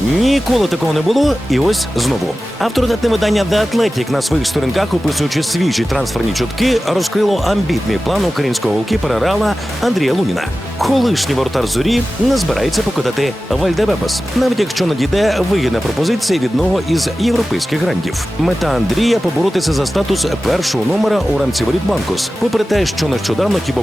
Ніколи такого не було, і ось знову. Авторитетне видання The Athletic на своїх сторінках, описуючи свіжі трансферні чутки, розкрило амбітний план українського голкіпера Реала Андрія Луніна. Колишній воротар зорі не збирається покидати Вальдебебес, навіть якщо надійде вигідна пропозиція від одного із європейських грандів. Мета Андрія поборотися за статус першого номера у рамці воріт Банкус, попри те, що нещодавно Тібо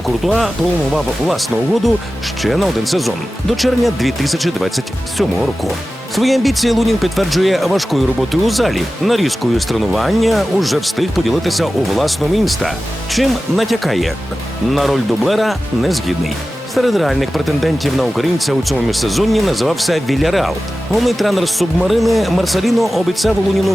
Куртуа пролонгував власну угоду ще на один сезон до червня 2027 року. Свої амбіції Лунін підтверджує важкою роботою у залі, нарізкою з тренування уже встиг поділитися у власному інста. Чим натякає на роль дублера незгідний. Серед реальних претендентів на українця у цьому сезоні називався Вільяреал. Головний тренер субмарини Марсаліно обіцяв Луніну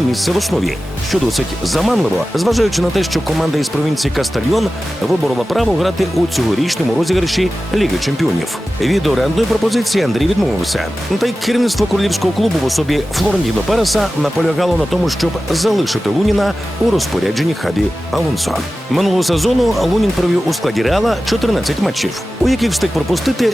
місце в основі, що досить заманливо, зважаючи на те, що команда із провінції Кастальйон виборола право грати у цьогорічному розіграші Ліги Чемпіонів. Від орендної пропозиції Андрій відмовився. Та й керівництво королівського клубу в особі Флорентіно Переса наполягало на тому, щоб залишити Луніна у розпорядженні Хабі Алонсо. Минулого сезону Лунін провів у складі Реала 14 матчів, у яких встиг пропустити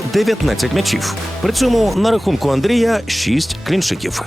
19 м'ячів. При цьому на рахунку Андрія 6 кліншитів.